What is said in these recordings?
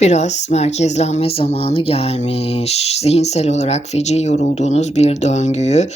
Biraz merkezlenme zamanı gelmiş. Zihinsel olarak feci yorulduğunuz bir döngüyü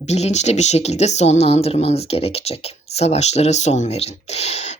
bilinçli bir şekilde sonlandırmanız gerekecek. Savaşlara son verin.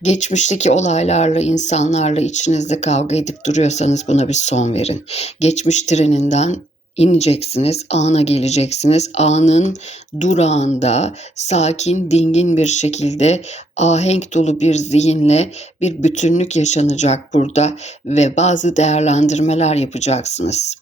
Geçmişteki olaylarla, insanlarla içinizde kavga edip duruyorsanız buna bir son verin. Geçmiş treninden ineceksiniz, ana geleceksiniz. Anın durağında sakin, dingin bir şekilde ahenk dolu bir zihinle bir bütünlük yaşanacak burada ve bazı değerlendirmeler yapacaksınız.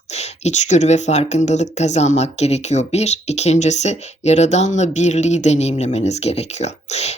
İçgörü ve farkındalık kazanmak gerekiyor bir. İkincisi yaradanla birliği deneyimlemeniz gerekiyor.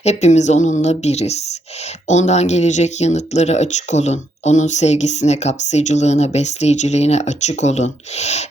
Hepimiz onunla biriz. Ondan gelecek yanıtlara açık olun. Onun sevgisine, kapsayıcılığına, besleyiciliğine açık olun.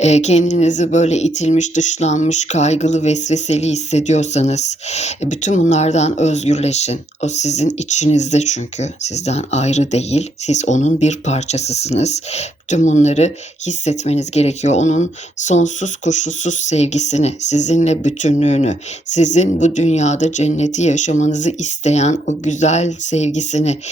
Eee, kendinizi böyle itilmiş, dışlanmış, kaygılı, vesveseli hissediyorsanız e, bütün bunlardan özgürleşin. O sizin içinizde çünkü. Sizden ayrı değil. Siz onun bir parçasısınız. Bütün bunları hissetmeniz gerekiyor. Onun sonsuz koşulsuz sevgisini, sizinle bütünlüğünü, sizin bu dünyada cenneti yaşamanızı isteyen o güzel sevgisini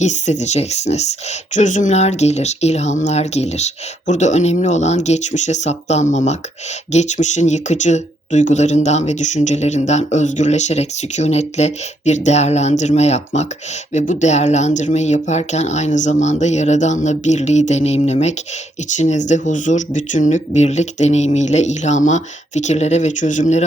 hissedeceksiniz. Çözümler gelir, ilhamlar gelir. Burada önemli olan geçmişe saplanmamak, geçmişin yıkıcı duygularından ve düşüncelerinden özgürleşerek sükunetle bir değerlendirme yapmak ve bu değerlendirmeyi yaparken aynı zamanda yaradanla birliği deneyimlemek, içinizde huzur, bütünlük, birlik deneyimiyle ilhama, fikirlere ve çözümlere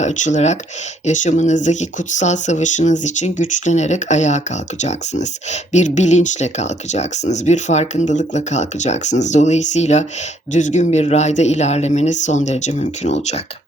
açılarak yaşamınızdaki kutsal savaşınız için güçlenerek ayağa kalkacaksınız. Bir bilinçle kalkacaksınız, bir farkındalıkla kalkacaksınız. Dolayısıyla düzgün bir rayda ilerlemeniz son derece mümkün olacak.